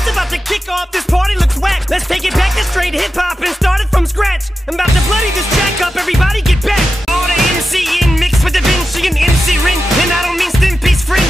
It's about to kick off, this party looks whack. Let's take it back to straight hip hop and start it from scratch. I'm about to bloody this track up, everybody get back. All the MC in mixed with the Vinci and MC Rin. And I don't mean Stimpy's friend.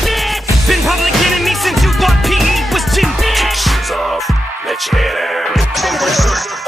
Been public enemy since you thought PE was Jim. Shoes off, let your hair down.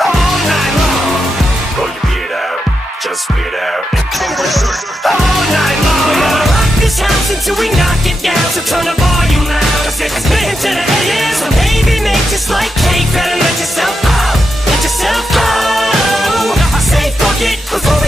All night long, Roll your beard out, just weird out. all night long. We're gonna rock this house until we knock it down. So turn the volume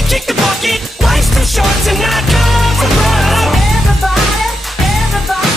kick the bucket. Life's too short to not go for broke. Everybody, everybody.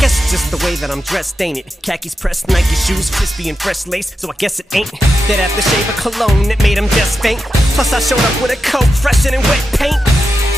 Guess it's just the way that I'm dressed, ain't it? Khakis pressed, Nike shoes, crispy and fresh lace. So I guess it ain't that aftershave of cologne that made him just faint. Plus I showed up with a coat fresher than wet paint.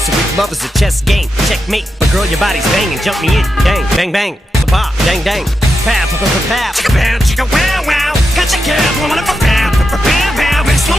So Sweet love is a chess game, checkmate. But girl, your body's banging, jump me in, bang, bang, bang, ba, dang, dang, pow, pow, pow, pow, chicka, pow, chicka, wow, wow. Got your girl